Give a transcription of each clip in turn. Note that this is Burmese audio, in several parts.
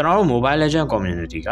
ကျွန်တော်တို့ Mobile Legend Community က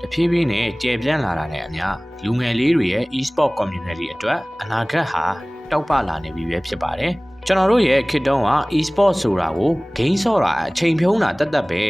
တဖြည်းဖြည်းနဲ့ကျယ်ပြန့်လာတာနဲ့အမျှလူငယ်လေးတွေရဲ့ e-sport community အတွက်အနာဂတ်ဟာတောက်ပလာနေပြီပဲဖြစ်ပါတယ်ကျွန်တော်တို့ရဲ့ခေတ်တုန်းက e-sport ဆိုတာကို game ဆော့တာအချိန်ဖြုံးတာတက်တက်ပဲ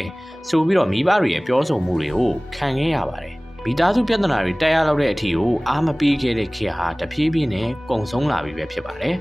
ဆိုပြီးတော့မိဘတွေရဲ့ပြောဆိုမှုတွေကိုခံခဲ့ရပါတယ်မိသားစုပြဿနာတွေတက်ရလောက်တဲ့အထိကိုအားမပေးခဲ့တဲ့ခေတ်ဟာတဖြည်းဖြည်းနဲ့ကုံဆုံးလာပြီပဲဖြစ်ပါတယ်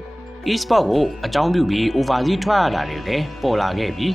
e-sport ကိုအကြောင်းပြုပြီး oversea ထွက်ရတာတွေလည်းပေါ်လာခဲ့ပြီး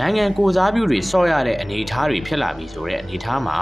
နိုင်ငံကိုစားပြုတွေဆော့ရတဲ့အနေအထားတွေဖြစ်လာပြီဆိုတဲ့အနေအထားမှာ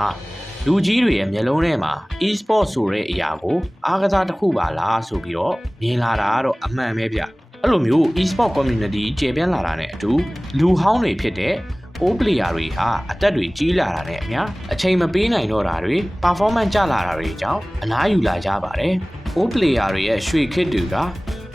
လူကြီးတွေရဲ့မျက်လုံးထဲမှာ e-sport ဆိုတဲ့အရာကိုအားကစားတစ်ခုပါလားဆိုပြီးတော့မြင်လာတာကတော့အမှန်ပဲဗျအဲ့လိုမျိုး e-sport community ကျေပြန့်လာတာနဲ့အတူလူဟောင်းတွေဖြစ်တဲ့ O player တွေဟာအသက်တွေကြီးလာတာနဲ့အမျှအချိန်မပေးနိုင်တော့တာတွေ performance ကျလာတာတွေကြောင့်အနားယူလာကြပါတယ်။ O player တွေရဲ့ရွှေခစ်တွေက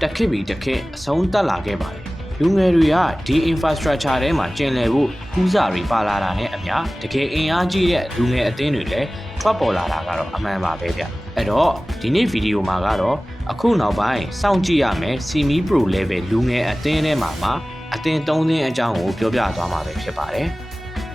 တစ်ခစ်ပြီးတစ်ခစ်အဆုံးတက်လာခဲ့ပါတယ်။ လူငယ်တွေကဒီ infrastructure ထဲမှာကျင်လည်ဖို့ကူးစာတွေပါလာတာနဲ့အမျှတကယ်အင်အားကြီးတဲ့လူငယ်အသင်းတွေလည်းထွက်ပေါ်လာတာကတော့အမှန်ပါပဲဗျ။အဲ့တော့ဒီနေ့ဗီဒီယိုမှာကတော့အခုနောက်ပိုင်းစောင့်ကြည့်ရမယ် Semi Pro Level လူငယ်အသင်းထဲမှာမှာအသင်း၃သင်းအကြောင်းကိုပြောပြသွားမှာပဲဖြစ်ပါတယ်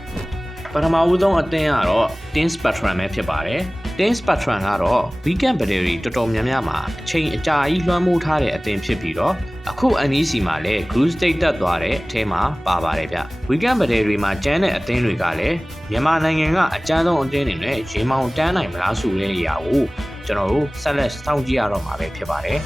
။ပထမဦးဆုံးအသင်းကတော့ Team Spectrum ပဲဖြစ်ပါတယ်။ Team Spectrum ကတော့ weekend battery တော်တော်များများမှာအချိန်အကြာကြီးလွှမ်းမိုးထားတဲ့အသင်းဖြစ်ပြီးတော့အခု NEC မှာလည်း Group State တက်သွားတဲ့အထဲမှာပါပါတယ်ဗျ။ weekend battery မှာကျန်းတဲ့အသင်းတွေကလည်းမြန်မာနိုင်ငံကအကျန်းဆုံးအသင်းတွေနဲ့ရေမောင်တန်းနိုင်မလားဆိုတဲ့အရာကိုကျွန်တော်တို့ဆက်လက်စောင့်ကြည့်ရတော့မှာပဲဖြစ်ပါတယ်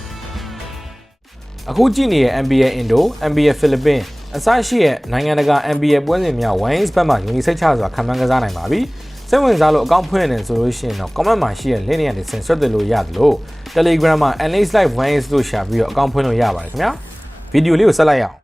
။အခုကြည့်နေတဲ့ NBA Indo, NBA Philippines အစရှိတဲ့နိုင်ငံတကာ NBA ပွဲစဉ်များ Wines ဘက်မှာယုံကြည်စိတ်ချစွာခံမှန်းကစားနိုင်ပါပြီ။ စိတ်ဝင်စားလို့အကောင့်ဖွင့်နေဆိုလို့ရှိရင်တော့ comment မှာရှိတဲ့ link တွေကနေဆင်ဆွတ်တယ်လို့ရတယ်လို့ Telegram မှာ NH Live Wines လို့ရှာပြီးတော့အကောင့်ဖွင့်လို့ရပါတယ်ခင်ဗျာ။ဗီဒီယိုလေးကိုဆက်လိုက်ရအောင်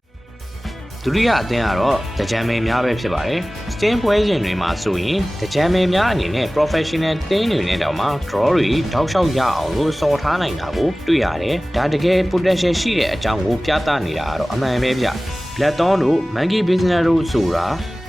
ဒုတိယအသင်းကတော့တကြံမေများပဲဖြစ်ပါတယ်။ Steam ပွဲစဉ်တွေမှာဆိုရင်တကြံမေများအနေနဲ့ professional တင်းတွေနဲ့တောင်မှ draw တွေတောက်လျှောက်ရအောင်လို့စော်ထားနိုင်တာကိုတွေ့ရတယ်။ဒါတကယ် potential ရှိတဲ့အကြောင်းကိုပြသနေတာကတော့အမှန်ပဲဗျ။ Blackthorn တို့ Monkey Business တို့ဆိုတာ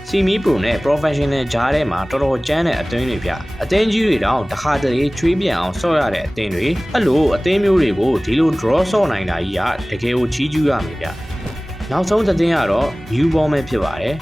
Semi Pro နဲ့ Professional ကြားထဲမှာတော်တော်ကျန်းတဲ့အသင်းတွေဗျအသင်းကြီးတွေတောင်တစ်ခါတလေချွေးပြန်အောင်ဆော့ရတဲ့အသင်းတွေအဲ့လိုအသင်းမျိုးတွေကိုဒီလို draw ဆော့နိုင်တာကြီးကတကယ်ကိုချီးကျူးရမယ်ဗျနောက်ဆုံးသတင်းကတော့ New Ball ပဲဖြစ်ပါတယ်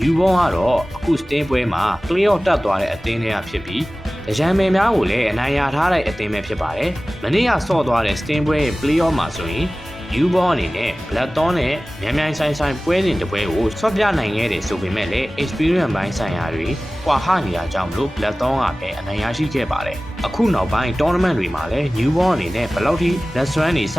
New Ball ကတော့အခု Steam ပွဲမှာ playoff တက်သွားတဲ့အသင်းတွေကဖြစ်ပြီးဒကြံမယ်များကိုလည်းအနိုင်ရထားတဲ့အသင်းပဲဖြစ်ပါတယ်မနေ့ကဆော့သွားတဲ့ Steam ပွဲရဲ့ playoff မှာဆိုရင် New Ball အနေနဲ့ Blackthorn နဲ့မြန်မြန်ဆိုင်ဆိုင်ပွဲစဉ်တစ်ပွဲကိုဆော့ပြနိုင်ခဲ့တယ်ဆိုပေမဲ့လည်း experience ဘိုင်းဆိုင်ရာတွေကွာဟနေတာကြောင့်မလို့ Blackthorn ကပဲအနိုင်ရရှိခဲ့ပါတယ်အခုနောက်ပိုင်း tournament တွေမှာလည်း New Ball အနေနဲ့ဘယ်လောက်ထိ restaurant တွေဆ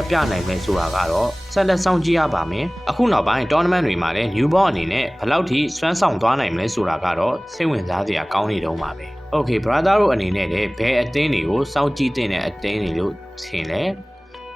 က်ပြနိုင်မယ်ဆိုတာကတော့ဆက်လက်စောင့်ကြည့်ရပါမယ်အခုနောက်ပိုင်း tournament တွေမှာလည်း New Ball အနေနဲ့ဘယ်လောက်ထိစွမ်းဆောင်သွားနိုင်မလဲဆိုတာကတော့စိတ်ဝင်စားစရာကောင်းနေတော့မှာပဲ Okay brother တို့အနေနဲ့လည်းဘယ်အသင်းတွေကိုစောင့်ကြည့်တဲ့အသင်းတွေလို့ထင်လဲ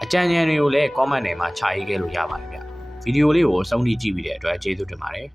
အကြံဉာဏ်တွေကိုလည်း comment တွေမှာခြာရေးခဲ့လို့ရပါတယ်ဗျဗီဒီယိုလေးကိုအဆုံးထိကြည့်ပြီးတဲ့အတွက်ကျေးဇူးတင်ပါတယ်